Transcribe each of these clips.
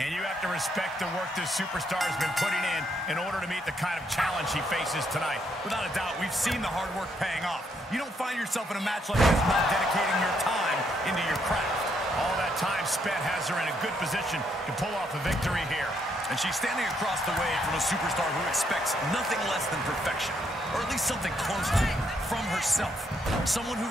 And you have to respect the work this superstar has been putting in in order to meet the kind of challenge he faces tonight. Without a doubt, we've seen the hard work paying off. You don't find yourself in a match like this not dedicating your time into your craft. All that time spent has her in a good position to pull off a victory here. And she's standing across the way from a superstar who expects nothing less than perfection, or at least something close to it, from herself. Someone who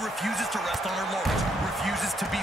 refuses to rest on her laurels, refuses to be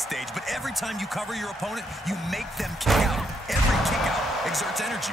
stage, but every time you cover your opponent, you make them kick out. Every kick out exerts energy.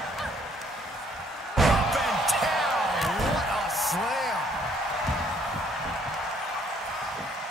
Up and down. What a slam.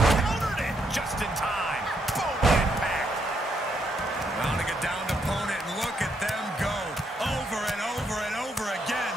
Countered it just in time. Boom, impact. Mounting a downed opponent, and look at them go. Over and over and over again.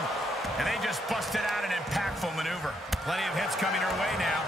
And they just busted out an impactful maneuver. Plenty of hits coming her way now.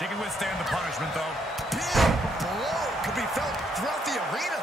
She can withstand the punishment, though. Big blow could be felt throughout the arena.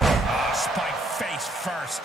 Oh, spike face first.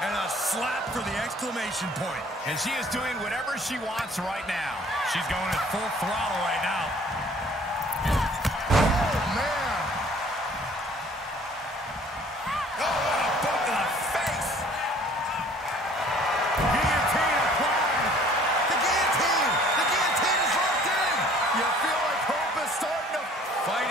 And a slap for the exclamation point. And she is doing whatever she wants right now. She's going at full throttle right now.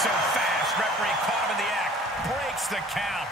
So fast. Referee caught him in the act. Breaks the count.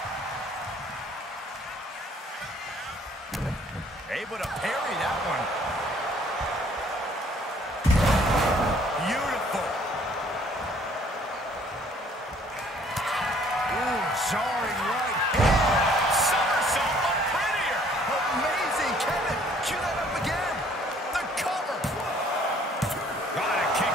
Able to parry that one.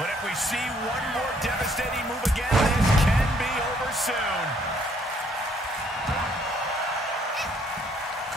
But if we see one more devastating move again, this can be over soon.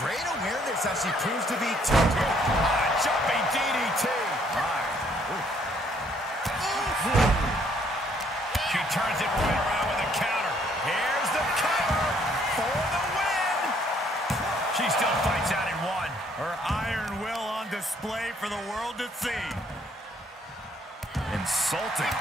Great awareness as she proves to be too good. Ah, a jumping DDT. She turns it right around with a counter. Here's the cover for the win. She still fights out in one. Her iron will on display for the world to see. Insulting.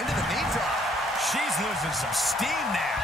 Into the knee drop. She's losing some steam now.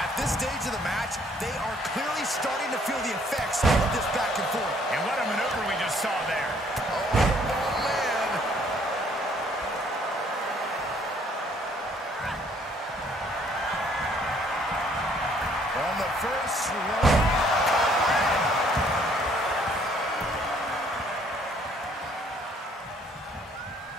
At this stage of the match, they are clearly starting to feel the effects of this back and forth. And what a maneuver we just saw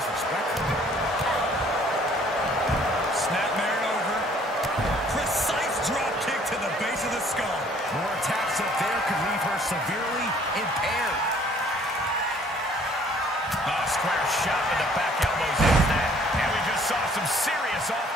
disrespectful. Snap Marin over. Precise drop kick to the base of the skull. More attacks up there could leave her severely impaired. A square shot with the back elbows in that. And we just saw some serious off.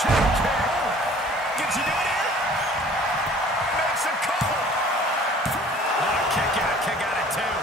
Check kick. Can she do it here? Makes a couple. What a kick out, kick out at two.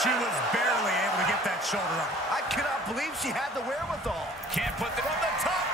She was barely able to get that shoulder up. Cannot believe she had the wherewithal. Can't put the... From the top.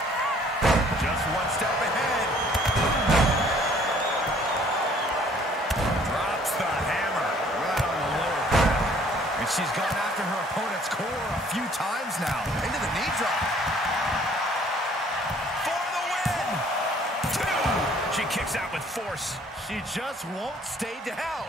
Just one step ahead. Drops the hammer. Right on the lower back. And she's gone after her opponent's core a few times now. Into the knee drop. For the win. Two. She kicks out with force. She just won't stay down.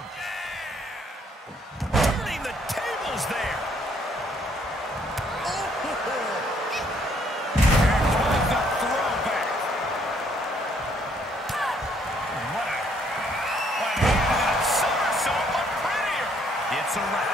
that's a wrap.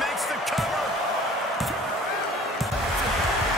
Makes the cover.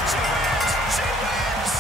She wins! She wins!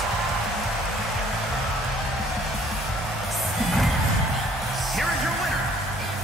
Here is your winner,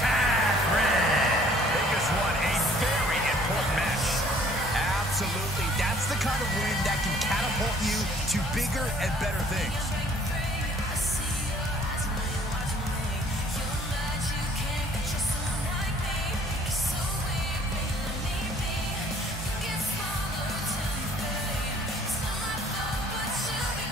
Catherine. Vegas won a very important match. Absolutely. That's the kind of win that can catapult you to bigger and better things.